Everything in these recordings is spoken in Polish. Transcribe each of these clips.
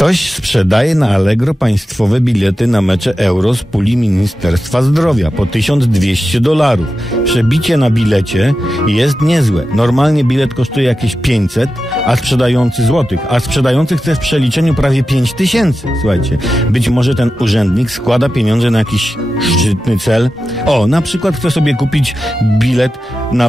Ktoś sprzedaje na Allegro państwowe bilety na mecze euro z puli Ministerstwa Zdrowia po 1200 dolarów. Przebicie na bilecie jest niezłe. Normalnie bilet kosztuje jakieś 500, a sprzedający złotych, a sprzedający chce w przeliczeniu prawie 5000. Słuchajcie, być może ten urzędnik składa pieniądze na jakiś szczytny cel. O, na przykład chce sobie kupić bilet na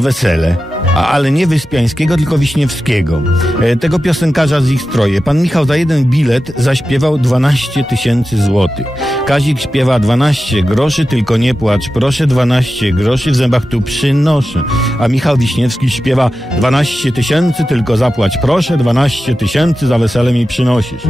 wesele. Ale nie Wyspiańskiego, tylko Wiśniewskiego. E, tego piosenkarza z ich stroje. Pan Michał za jeden bilet zaśpiewał 12 tysięcy złotych. Kazik śpiewa 12 groszy, tylko nie płacz, proszę, 12 groszy w zębach tu przynoszę. A Michał Wiśniewski śpiewa 12 tysięcy, tylko zapłać, proszę, 12 tysięcy za wesele mi przynosisz.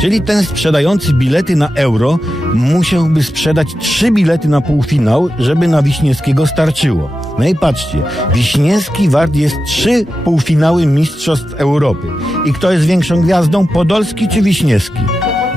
Czyli ten sprzedający bilety na euro musiałby sprzedać trzy bilety na półfinał, żeby na Wiśniewskiego starczyło. No i patrzcie, Wiśniewski wart jest trzy półfinały Mistrzostw Europy. I kto jest większą gwiazdą, Podolski czy Wiśniewski?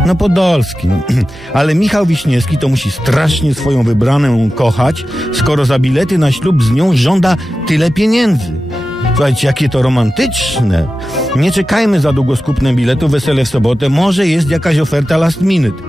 No Podolski. No. Ale Michał Wiśniewski to musi strasznie swoją wybraną kochać, skoro za bilety na ślub z nią żąda tyle pieniędzy. Słuchajcie, jakie to romantyczne. Nie czekajmy za długo z kupnem biletu wesele w sobotę. Może jest jakaś oferta last minute.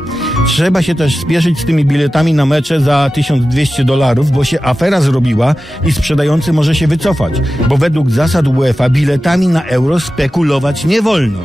Trzeba się też spieszyć z tymi biletami na mecze za 1200 dolarów, bo się afera zrobiła i sprzedający może się wycofać. Bo według zasad UEFA biletami na euro spekulować nie wolno.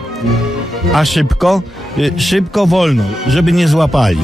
A szybko, y, szybko wolno, żeby nie złapali.